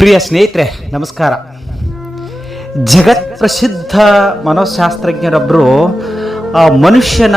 ಪ್ರಿಯ ಸ್ನೇಹಿತರೆ, ನಮಸ್ಕಾರ. ಜಗತ್ ಪ್ರಸಿದ್ಧ ಮನೋಶಾಸ್ತ್ರಜ್ಞರೊಬ್ಬರು ಮನುಷ್ಯನ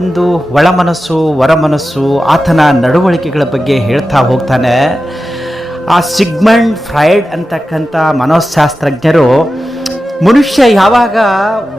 ಒಂದು ಒಳ ಮನಸ್ಸು ಹೊರ ಮನಸ್ಸು ಆತನ ನಡವಳಿಕೆಗಳ ಬಗ್ಗೆ ಹೇಳ್ತಾ ಹೋಗ್ತಾನೆ. ಆ ಸಿಗ್ಮಂಡ್ ಫ್ರೈಡ್ ಅಂತಕ್ಕಂಥ ಮನೋಶಾಸ್ತ್ರಜ್ಞರು ಮನುಷ್ಯ ಯಾವಾಗ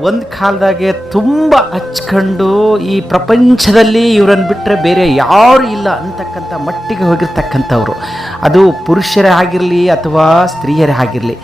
ಒಂದು ಕಾಲದಾಗೆ ತುಂಬ ಹಚ್ಕೊಂಡು ಈ ಪ್ರಪಂಚದಲ್ಲಿ ಇವರನ್ನು ಬಿಟ್ಟರೆ ಬೇರೆ ಯಾರು ಇಲ್ಲ ಅಂತಕ್ಕಂಥ ಮಟ್ಟಿಗೆ ಹೋಗಿರ್ತಕ್ಕಂಥವ್ರು. ಅದು ಪುರುಷರೇ ಆಗಿರಲಿ ಅಥವಾ ಸ್ತ್ರೀಯರೇ ಆಗಿರಲಿ.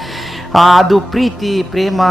ಅದು ಪ್ರೀತಿ, ಪ್ರೇಮ,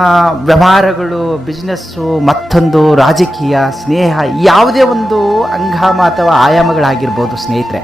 ವ್ಯವಹಾರಗಳು ಬಿಸ್ನೆಸ್ಸು ಮತ್ತೊಂದು ರಾಜಕೀಯ, ಸ್ನೇಹ, ಯಾವುದೇ ಒಂದು ಅಂಗಾಮ ಅಥವಾ ಆಯಾಮಗಳಾಗಿರ್ಬೋದು ಸ್ನೇಹಿತರೆ.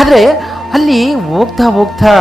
ಆದರೆ ಅಲ್ಲಿ ಹೋಗ್ತಾ ಹೋಗ್ತಾ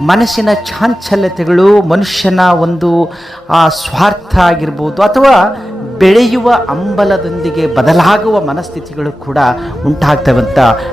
ಮನಸ್ಸಿನ ಚಾಂಚಲ್ಯತೆಗಳು ಮನುಷ್ಯನ ಒಂದು, ಆ, ಸ್ವಾರ್ಥ ಆಗಿರ್ಬೋದು ಅಥವಾ ಬೆಳೆಯುವ ಅಂಬಲದೊಂದಿಗೆ ಬದಲಾಗುವ ಮನಸ್ಥಿತಿಗಳು ಕೂಡ ಅಂತ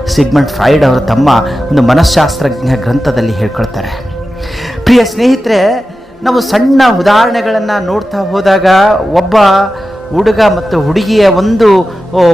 ಸಿಗ್ಮಂಡ್ ಫ್ರೈಡ್ ಅವರು ತಮ್ಮ ಒಂದು ಮನಃಶಾಸ್ತ್ರಜ್ಞ ಗ್ರಂಥದಲ್ಲಿ ಹೇಳ್ಕೊಳ್ತಾರೆ. ಪ್ರಿಯ ಸ್ನೇಹಿತರೆ, ನಾವು ಸಣ್ಣ ಉದಾಹರಣೆಗಳನ್ನು ನೋಡ್ತಾ ಹೋದಾಗ ಒಬ್ಬ ಹುಡುಗ ಮತ್ತು ಹುಡುಗಿಯ ಒಂದು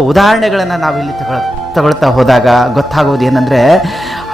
ಉದಾಹರಣೆಗಳನ್ನು ನಾವಿಲ್ಲಿ ತಗೊಳ, ತಗೊಳ್ತಾ ಹೋದಾಗ ಗೊತ್ತಾಗೋದು ಏನಂದರೆ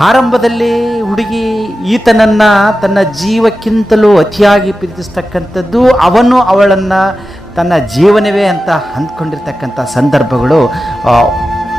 ಆರಂಭದಲ್ಲಿ ಹುಡುಗಿ ಈತನನ್ನು ತನ್ನ ಜೀವಕ್ಕಿಂತಲೂ ಅತಿಯಾಗಿ ಪ್ರೀತಿಸ್ತಕ್ಕಂಥದ್ದು, ಅವನು ಅವಳನ್ನು ತನ್ನ ಜೀವನವೇ ಅಂತ ಅಂದ್ಕೊಂಡಿರ್ತಕ್ಕಂಥ ಸಂದರ್ಭಗಳು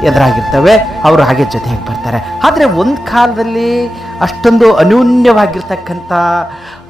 ಎದುರಾಗಿರ್ತವೆ. ಅವರು ಹಾಗೆ ಜೊತೆಗೆ ಬರ್ತಾರೆ. ಆದರೆ ಒಂದು ಕಾಲದಲ್ಲಿ ಅಷ್ಟೊಂದು ಅನ್ಯೂನ್ಯವಾಗಿರ್ತಕ್ಕಂಥ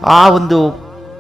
ಆ ಒಂದು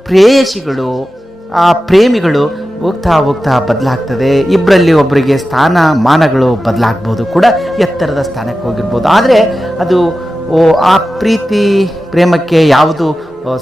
ಪ್ರೇಯಸಿಗಳು ಆ ಪ್ರೇಮಿಗಳು ಹೋಗ್ತಾ ಹೋಗ್ತಾ ಬದಲಾಗ್ತದೆ. ಇಬ್ಬರಲ್ಲಿ ಒಬ್ಬರಿಗೆ ಸ್ಥಾನ ಮಾನಗಳು ಬದಲಾಗ್ಬೋದು ಕೂಡ ಎತ್ತರದ ಸ್ಥಾನಕ್ಕೆ ಹೋಗಿರ್ಬೋದು. ಆದರೆ ಅದು ಓ, ಆ ಪ್ರೀತಿ ಪ್ರೇಮಕ್ಕೆ ಯಾವುದು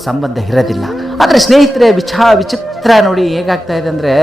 ಸಂಬಂಧ ಇರೋದಿಲ್ಲ. ಆದರೆ ಸ್ನೇಹಿತರೆ ವಿಚಾ ವಿಚಿತ್ರ ನೋಡಿ ಹೇಗಾಗ್ತಾ ಇದೆ ಅಂದರೆ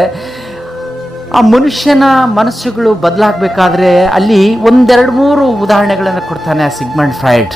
ಆ ಮನುಷ್ಯನ ಮನಸ್ಸುಗಳು ಬದಲಾಗಬೇಕಾದ್ರೆ ಅಲ್ಲಿ ಒಂದೆರಡು ಮೂರು ಉದಾಹರಣೆಗಳನ್ನು ಕೊಡ್ತಾನೆ ಸಿಗ್ಮಂಡ್ ಫ್ರೈಡ್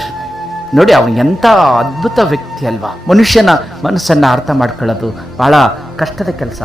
ನೋಡಿ, ಅವನು ಎಂಥ ಅದ್ಭುತ ವ್ಯಕ್ತಿ ಅಲ್ವಾ? ಮನುಷ್ಯನ ಮನಸ್ಸನ್ನು ಅರ್ಥ ಮಾಡ್ಕೊಳ್ಳೋದು ಭಾಳ ಕಷ್ಟದ ಕೆಲಸ.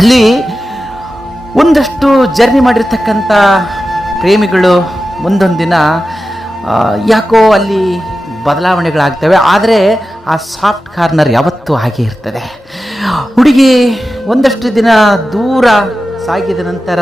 ಅಲ್ಲಿ ಒಂದಷ್ಟು ಜರ್ನಿ ಮಾಡಿರ್ತಕ್ಕಂಥ ಪ್ರೇಮಿಗಳು ಮುಂದೊಂದು ದಿನ ಯಾಕೋ ಅಲ್ಲಿ ಬದಲಾವಣೆಗಳಾಗ್ತವೆ, ಆದರೆ ಆ ಸಾಫ್ಟ್ ಕಾರ್ನರ್ ಯಾವತ್ತೂ ಹಾಗೆ ಇರ್ತದೆ. ಹುಡುಗಿ ಒಂದಷ್ಟು ದಿನ ದೂರ ಸಾಗಿದ ನಂತರ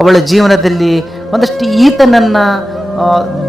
ಅವಳ ಜೀವನದಲ್ಲಿ ಒಂದಷ್ಟು ಈತನನ್ನು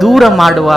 ದೂರ ಮಾಡುವ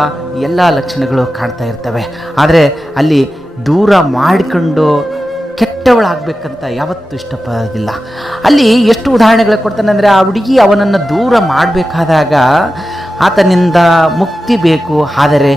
ಎಲ್ಲ ಲಕ್ಷಣಗಳು ಕಾಣ್ತಾ ಇರ್ತವೆ. ಆದರೆ ಅಲ್ಲಿ ದೂರ ಮಾಡಿಕೊಂಡು ಕೆಟ್ಟವಳಾಗಬೇಕಂತ ಯಾವತ್ತೂ ಇಷ್ಟಪಡೋದಿಲ್ಲ. ಅಲ್ಲಿ ಎಷ್ಟು ಉದಾಹರಣೆಗಳು ಕೊಡ್ತಾನೆ ಅಂದರೆ ಆ ಹುಡುಗಿ ಅವನನ್ನು ದೂರ ಮಾಡಬೇಕಾದಾಗ ಆತನಿಂದ ಮುಕ್ತಿ ಬೇಕು, ಆದರೆ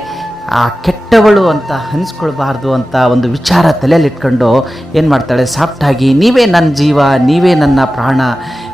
ಆ ಕೆಟ್ಟವಳು ಅಂತ ಅನಿಸ್ಕೊಳ್ಬಾರ್ದು ಅಂತ ಒಂದು ವಿಚಾರ ತಲೆಯಲ್ಲಿಟ್ಕೊಂಡು ಏನು ಮಾಡ್ತಾಳೆ? ಸಾಫ್ಟಾಗಿ, ನೀವೇ ನನ್ನ ಜೀವ, ನೀವೇ ನನ್ನ ಪ್ರಾಣ,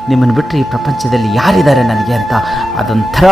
ನಿಮ್ಮನ್ನು ಬಿಟ್ಟರೆ ಈ ಪ್ರಪಂಚದಲ್ಲಿ ಯಾರಿದ್ದಾರೆ ನನಗೆ? ಅಂತ ಅದೊಂಥರ,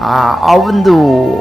ಆ- ಆ ಒಂದು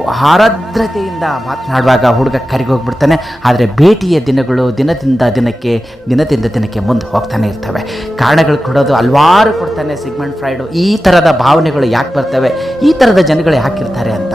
ಆರಾದ್ರತೆಯಿಂದ ಮಾತನಾಡುವಾಗ ಹುಡುಗ ಕರಿಗೋಗ್ಬಿಡ್ತಾನೆ ಆದರೆ ಭೇಟಿಯ ದಿನಗಳು ದಿನದಿಂದ ದಿನಕ್ಕೆ ದಿನದಿಂದ ದಿನಕ್ಕೆ ಮುಂದೆ ಹೋಗ್ತಾನೆ ಇರ್ತವೆ. ಕಾರಣಗಳು ಕೊಡೋದು ಹಲ್ವಾರು ಕೊಡ್ತಾನೆ ಸಿಗ್ಮೆಂಟ್ ಫ್ರೈಡು ಈ ಥರದ ಭಾವನೆಗಳು ಯಾಕೆ ಬರ್ತವೆ? ಈ ಥರದ ಜನಗಳು ಯಾಕಿರ್ತಾರೆ ಅಂತ.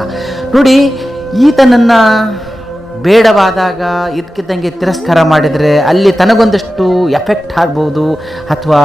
ನೋಡಿ ಈತನನ್ನು ಬೇಡವಾದಾಗ ಇದಕ್ಕಿದ್ದಂಗೆ ತಿರಸ್ಕಾರ ಮಾಡಿದರೆ ಅಲ್ಲಿ ತನಗೊಂದಷ್ಟು ಎಫೆಕ್ಟ್ ಆಗ್ಬೋದು ಅಥವಾ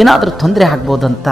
ಏನಾದರೂ ತೊಂದರೆ ಆಗ್ಬೋದು ಅಂತ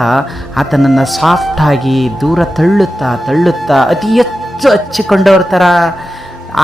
ಆತನನ್ನು ಸಾಫ್ಟಾಗಿ ದೂರ ತಳ್ಳುತ್ತಾ ತಳ್ಳುತ್ತಾ ಅತಿ ಹೆಚ್ಚು ಹಚ್ಚಿಕೊಂಡವ್ರ ಥರ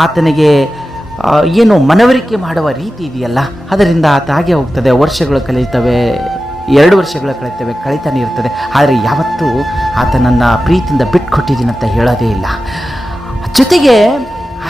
ಆತನಿಗೆ ಏನು ಮನವರಿಕೆ ಮಾಡುವ ರೀತಿ ಇದೆಯಲ್ಲ, ಅದರಿಂದ ಆತ ಹಾಗೆ ಹೋಗ್ತದೆ. ವರ್ಷಗಳು ಕಳೀತವೆ ಎರಡು ವರ್ಷಗಳು ಕಳೀತವೆ ಕಳೀತಾನೆ ಇರ್ತದೆ. ಆದರೆ ಯಾವತ್ತೂ ಆತನನ್ನು ಪ್ರೀತಿಯಿಂದ ಬಿಟ್ಕೊಟ್ಟಿದ್ದೀನಿ ಅಂತ ಹೇಳೋದೇ ಇಲ್ಲ. ಜೊತೆಗೆ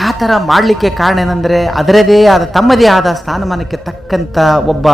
ಆ ಥರ ಮಾಡಲಿಕ್ಕೆ ಕಾರಣ ಏನಂದರೆ ಅದರದೇ ಆದ, ತಮ್ಮದೇ ಆದ ಸ್ಥಾನಮಾನಕ್ಕೆ ತಕ್ಕಂಥ ಒಬ್ಬ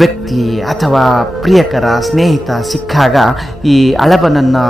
ವ್ಯಕ್ತಿ ಅಥವಾ ಪ್ರಿಯಕರ, ಸ್ನೇಹಿತ ಸಿಕ್ಕಾಗ ಈ ಅಳಬನನ್ನು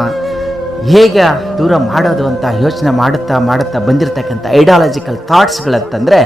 ಹೇಗೆ ದೂರ ಮಾಡೋದು ಅಂತ ಯೋಚನೆ ಮಾಡುತ್ತಾ ಮಾಡುತ್ತಾ ಬಂದಿರತಕ್ಕಂಥ ಐಡಿಯಾಲಜಿಕಲ್ ಥಾಟ್ಸ್ಗಳಂತಂದರೆ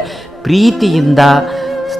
ಪ್ರೀತಿಯಿಂದ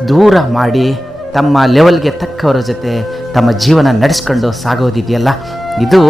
ದೂರ ಮಾಡಿ ತಮ್ಮ ಲೆವೆಲ್ಗೆ ತಕ್ಕವರ ಜೊತೆ ತಮ್ಮ ಜೀವನ ನಡೆಸ್ಕೊಂಡು ಸಾಗೋದಿದೆಯಲ್ಲ? ಇದು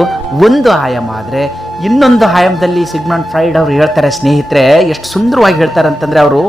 ಒಂದು ಆಯಾಮ. ಆದರೆ ಇನ್ನೊಂದು ಆಯಾಮದಲ್ಲಿ ಸಿಗ್ಮಂಡ್ ಫ್ರೈಡ್ ಅವರು ಹೇಳ್ತಾರೆ, ಸ್ನೇಹಿತರೆ, ಎಷ್ಟು ಸುಂದರವಾಗಿ ಹೇಳ್ತಾರೆ ಅಂತಂದರೆ ಅವರು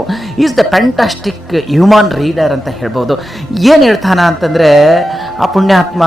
is the fantastic human reader ಅಂತ ಹೇಳ್ಬೋದು. ಏನು ಹೇಳ್ತಾನ ಅಂತಂದರೆ, ಆ ಪುಣ್ಯಾತ್ಮ,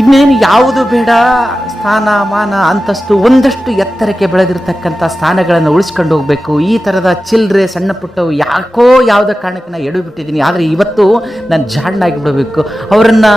ಇನ್ನೇನು ಯಾವುದು ಬೇಡ, ಸ್ಥಾನ, ಮಾನ, ಅಂತಸ್ತು ಒಂದಷ್ಟು ಎತ್ತರಕ್ಕೆ ಬೆಳೆದಿರ್ತಕ್ಕಂಥ ಸ್ಥಾನಗಳನ್ನು ಉಳಿಸ್ಕೊಂಡು ಹೋಗಬೇಕು. ಈ ಥರದ ಚಿಲ್ಲರೆ ಸಣ್ಣ ಪುಟ್ಟವು ಯಾಕೋ ಯಾವುದೋ ಕಾರಣಕ್ಕೆ ನಾನು ಎಡಬಿಟ್ಟಿದ್ದೀನಿ ಆದರೆ ಇವತ್ತು ನಾನು ಜಾಣ್ಣಾಗಿ ಬಿಡಬೇಕು. ಅವರನ್ನು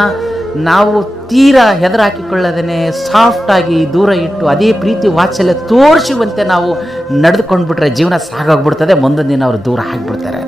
ನಾವು ತೀರಾ ಹೆದರಾಕಿಕೊಳ್ಳದೇ ಸಾಫ್ಟಾಗಿ ದೂರ ಇಟ್ಟು ಅದೇ ಪ್ರೀತಿ ವಾತ್ಸಲ್ಯ ತೋರಿಸುವಂತೆ ನಾವು ನಡೆದುಕೊಂಡು ಬಿಟ್ರೆ ಜೀವನ ಸಾಗೋಗ್ಬಿಡ್ತದೆ. ಮುಂದೊಂದು ದಿನ ಅವರು ದೂರ ಆಗಿಬಿಡ್ತಾರೆ.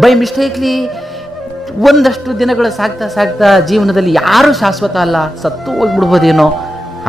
ಬೈ ಮಿಸ್ಟೇಕ್ಲಿ ಒಂದಷ್ಟು ದಿನಗಳು ಸಾಗ್ತಾ ಸಾಗ್ತಾ ಜೀವನದಲ್ಲಿ ಯಾರೂ ಶಾಶ್ವತ ಅಲ್ಲ. ಸತ್ತು ಹೋಗ್ಬಿಡ್ಬೋದೇನೋ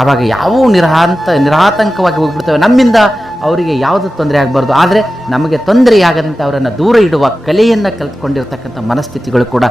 ಆವಾಗ ಯಾವ ನಿರಾಂತ ನಿರಾತಂಕವಾಗಿ ಹೋಗ್ಬಿಡ್ತವೆ. ನಮ್ಮಿಂದ ಅವರಿಗೆ ಯಾವುದು ತೊಂದರೆ ಆಗಬಾರ್ದು. ಆದರೆ ನಮಗೆ ತೊಂದರೆಯಾಗದಂತೆ ಅವರನ್ನು ದೂರ ಇಡುವ ಕಲೆಯನ್ನು ಕಲ್ತ್ಕೊಂಡಿರ್ತಕ್ಕಂಥ ಮನಸ್ಥಿತಿಗಳು ಕೂಡ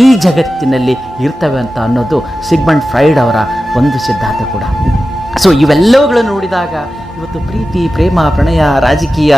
ಈ ಜಗತ್ತಿನಲ್ಲಿ ಇರ್ತವೆ ಅಂತ ಅನ್ನೋದು ಸಿಗ್ಮಂಡ್ ಫ್ರೈಡ್ ಅವರ ಒಂದು ಸಿದ್ಧಾಂತ ಕೂಡ. ಸೊ ಇವೆಲ್ಲವುಗಳನ್ನು ನೋಡಿದಾಗ ಇವತ್ತು ಪ್ರೀತಿ, ಪ್ರೇಮ, ಪ್ರಣಯ, ರಾಜಕೀಯ,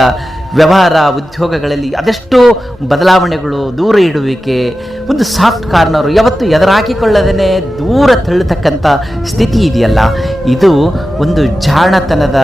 ವ್ಯವಹಾರ, ಉದ್ಯೋಗಗಳಲ್ಲಿ ಅದೆಷ್ಟೋ ಬದಲಾವಣೆಗಳು ದೂರ ಇಡುವಿಕೆ. ಒಂದು ಸಾಫ್ಟ್ ಕಾರ್ನರು ಯಾವತ್ತು ಎದುರಾಕಿಕೊಳ್ಳದೇ ದೂರ ತಳ್ಳತಕ್ಕಂಥ ಸ್ಥಿತಿ ಇದೆಯಲ್ಲ. ಇದು ಒಂದು ಜಾಣತನದ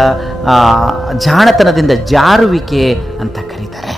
ಜಾಣತನದಿಂದ ಜಾರುವಿಕೆ ಅಂತ ಕರೀತಾರೆ.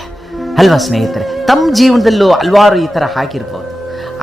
ಅಲ್ವಾ ಸ್ನೇಹಿತರೆ? ತಮ್ಮ ಜೀವನದಲ್ಲೂ ಹಲವಾರು ಈ ಥರ ಹಾಕಿರ್ಬೋದು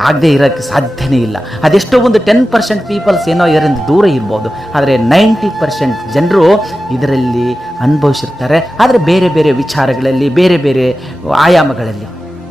ಆಗದೆ ಇರೋಕ್ಕೆ ಸಾಧ್ಯನೇ ಇಲ್ಲ. ಅದೆಷ್ಟೋ ಒಂದು ಟೆನ್ ಪರ್ಸೆಂಟ್ ಪೀಪಲ್ಸ್ ಏನೋ ಇದರಿಂದ ದೂರ ಇರ್ಬೋದು. ಆದರೆ ನೈಂಟಿ ಪರ್ಸೆಂಟ್ ಜನರು ಇದರಲ್ಲಿ ಅನುಭವಿಸಿರ್ತಾರೆ. ಆದರೆ ಬೇರೆ ಬೇರೆ ವಿಚಾರಗಳಲ್ಲಿ, ಬೇರೆ ಬೇರೆ ಆಯಾಮಗಳಲ್ಲಿ.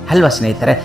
ಅಲ್ವಾ ಸ್ನೇಹಿತರೆ?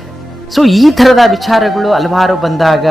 ಸೊ ಈ ಥರದ ವಿಚಾರಗಳು ಹಲವಾರು ಬಂದಾಗ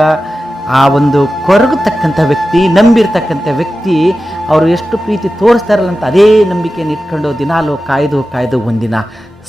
ಆ ಒಂದು ಕೊರಗತಕ್ಕಂಥ ವ್ಯಕ್ತಿ, ನಂಬಿರ್ತಕ್ಕಂಥ ವ್ಯಕ್ತಿ, ಅವರು ಎಷ್ಟು ಪ್ರೀತಿ ತೋರಿಸ್ತಾರಲ್ಲ ಅಂತ ಅದೇ ನಂಬಿಕೆಯನ್ನು ಇಟ್ಕೊಂಡು ದಿನಾಲು ಕಾಯ್ದು ಕಾಯ್ದು ಒಂದಿನ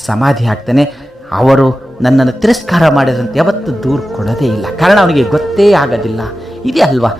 ಸಮಾಧಿ ಆಗ್ತಾನೆ ಅವರು ನನ್ನನ್ನು ತಿರಸ್ಕಾರ ಮಾಡಿದಂತೆ ಯಾವತ್ತೂ ದೂರು ಕೊಡೋದೇ ಇಲ್ಲ. ಕಾರಣ ಅವನಿಗೆ ಗೊತ್ತೇ ಆಗೋದಿಲ್ಲ. ಇದೇ ಅಲ್ವಾ?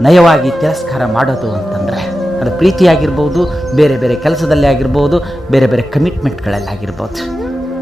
ನಯವಾಗಿ ತಿರಸ್ಕಾರ ಮಾಡೋದು ಅಂತಂದರೆ. ಅದು ಪ್ರೀತಿಯಾಗಿರ್ಬೋದು, ಬೇರೆ ಬೇರೆ ಕೆಲಸದಲ್ಲಿ ಆಗಿರ್ಬೋದು, ಬೇರೆ ಬೇರೆ ಕಮಿಟ್ಮೆಂಟ್ಗಳಲ್ಲಿ ಆಗಿರ್ಬೋದು.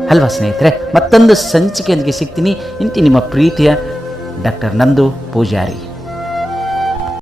ಅಲ್ವಾ ಸ್ನೇಹಿತರೆ? ಮತ್ತೊಂದು ಸಂಚಿಕೆಯೊಂದಿಗೆ ಸಿಗ್ತೀನಿ. ಇಂತಿ ನಿಮ್ಮ ಪ್ರೀತಿಯ ಡಾಕ್ಟರ್ ನಂದು ಪೂಜಾರಿ.